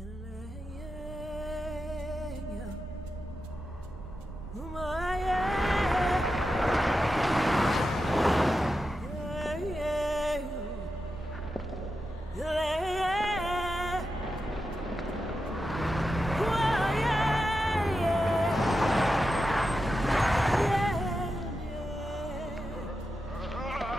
in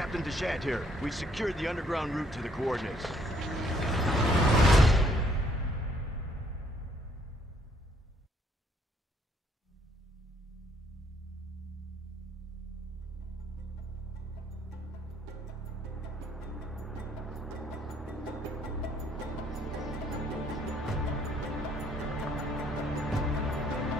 Captain DeChant here. We've secured the underground route to the coordinates.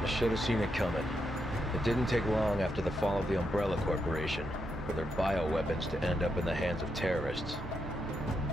I should have seen it coming. It didn't take long after the fall of the Umbrella Corporation for their bioweapons to end up in the hands of terrorists.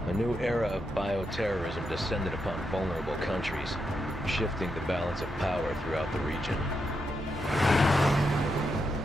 A new era of bioterrorism descended upon vulnerable countries, shifting the balance of power throughout the region.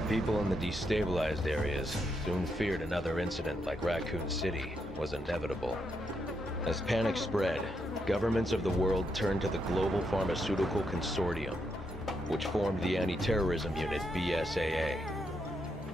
People in the destabilized areas soon feared another incident like Raccoon City was inevitable. As panic spread, governments of the world turned to the Global Pharmaceutical Consortium, which formed the anti-terrorism unit BSAA.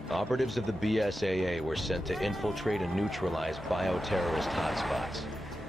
Operatives of the BSAA were sent to infiltrate and neutralize bioterrorist hotspots,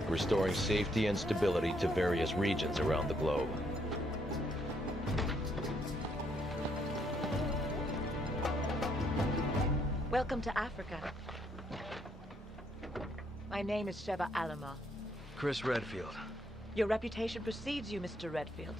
restoring safety and stability to various regions around the globe. Welcome to Africa. My name is Sheva Alomar. Chris Redfield. Your reputation precedes you, Mr. Redfield.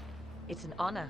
It's an honor.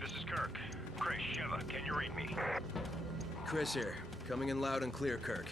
This is Kirk. Chris, Sheva, can you read me? Chris here. Coming in loud and clear, Kirk.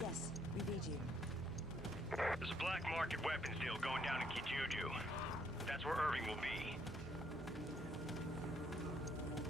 Yes, we read you. There's a black market weapons deal going down in Kijuju. That's where Irving will be.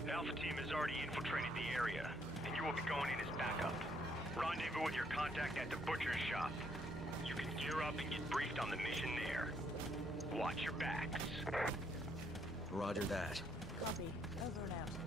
The Alpha team has already infiltrated the area, and you will be going in as backup. Rendezvous with your contact at the butcher's shop. You can gear up and get briefed on the mission there. Watch your backs. Roger that. Copy. Over and out.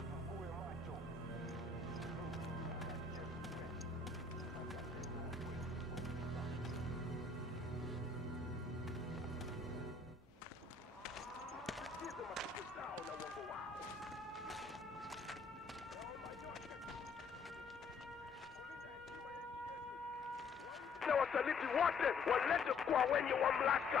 Wasaliti wote walete kwa wenye mamlaka.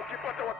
Ukipata wa...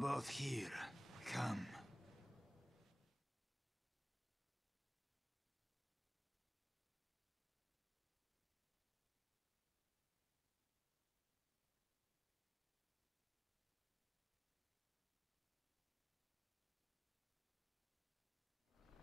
both here. Come.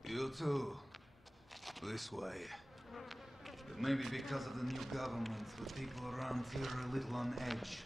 You too. This way. It may be because of the new government, the people around here are a little on edge.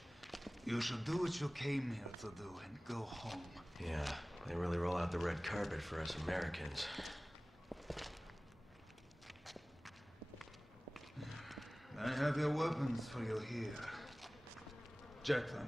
You should do what you came here to do and go home. Yeah, they really roll out the red carpet for us Americans. I have your weapons for you here. Check them.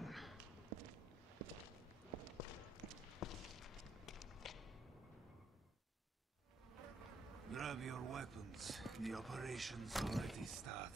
Grab your weapons. The operation's already started.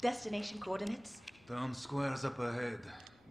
Destination coordinates? Town square's up ahead.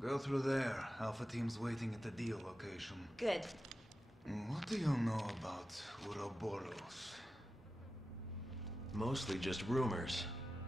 Go through there. Alpha team's waiting at the deal location. Good. Mm, what do you know about Uroboros? Mostly just rumors.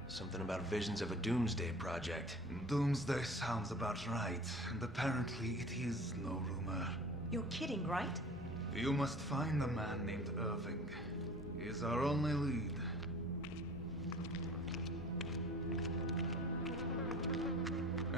Something about visions of a doomsday project. Doomsday sounds about right, and apparently it is no rumor. You're kidding, right? You must find a man named Irving. He's our only lead.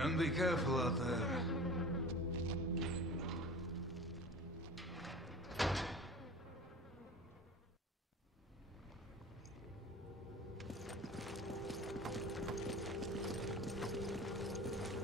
And be careful out there.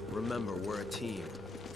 Remember, we're a team.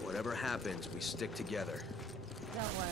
Whatever happens, we stick together. Don't worry.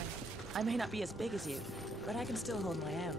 I may not be as big as you, but I can still hold my own.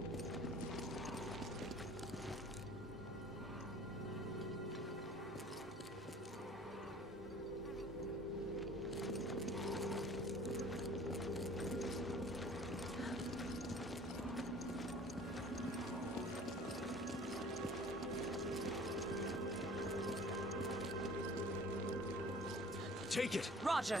Take it! Roger.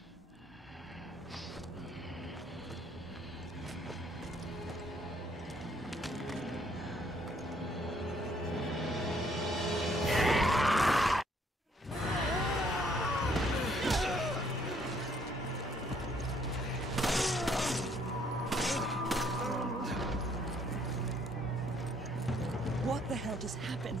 Just happened?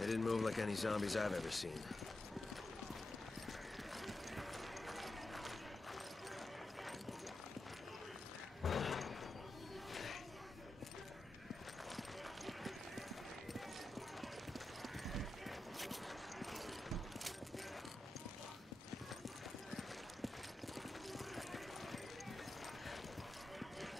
They didn't move like any zombies I've ever seen.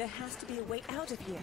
There has to be a way out of here.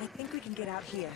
I think we can get out here.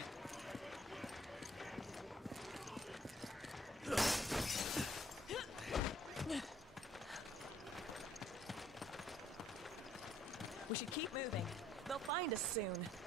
We should keep moving. They'll find us soon.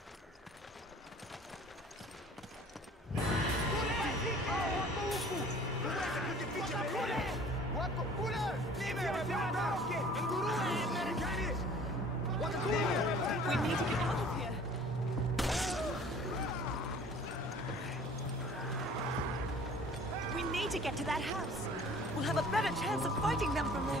To get to that house. We'll have a better chance of fighting them from there.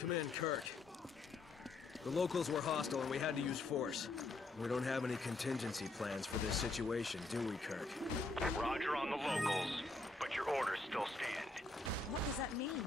Come in, Kirk. The locals were hostile and we had to use force. We don't have any contingency plans for this situation, do we, Kirk? Roger on the locals, but your orders still stand. What does that mean?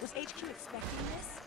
Was HQ expecting this?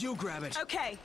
You grab it. Okay,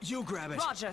You grab it. Roger.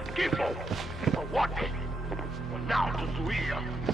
Kifo kwa wote wanaotuzuia. hapo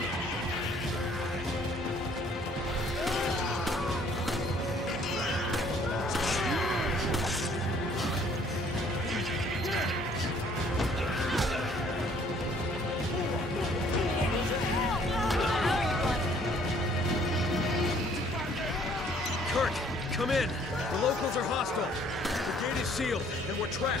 trapped.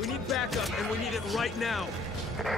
We need backup, and we need it right now.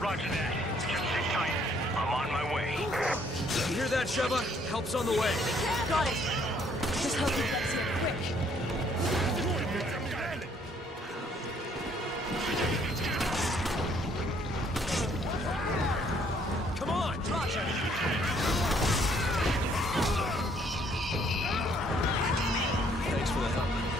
Roger that. Just sit tight. I'm on my way. You hear that, Sheva? Help's on the way. Got it. Just hope he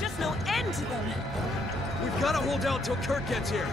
Just no end to them. We've got to hold out till Kirk gets here.